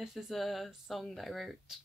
This is a song that I wrote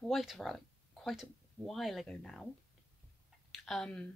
quite a while, quite a while ago now. Um,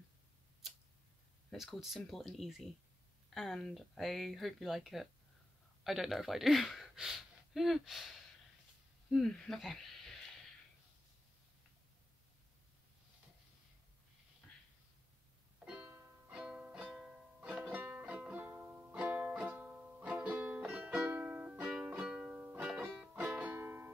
it's called Simple and Easy, and I hope you like it. I don't know if I do. hmm, okay.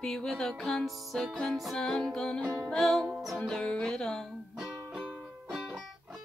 Happy without consequence. I'm gonna melt under it all.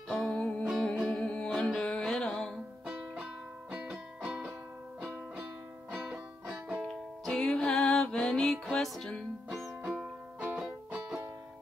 Oh, under it all. Do you have any questions?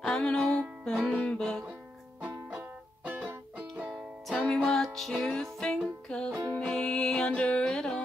I'm an open book. Tell me what you think of me under it all.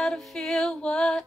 Gotta feel what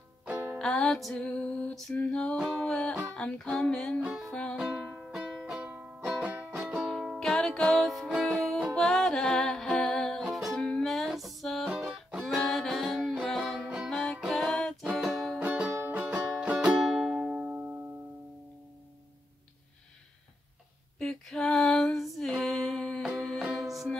I do to know where I'm coming from. Gotta go through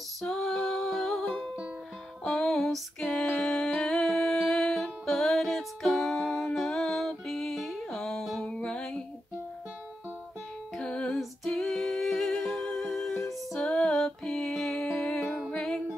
so oh scared, but it's gonna be alright. Cause disappearing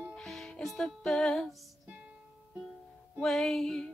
is the best way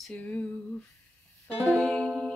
to fight.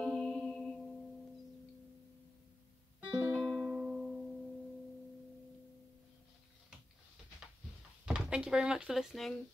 Thank you very much for listening.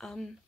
Um,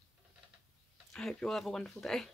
I hope you all have a wonderful day.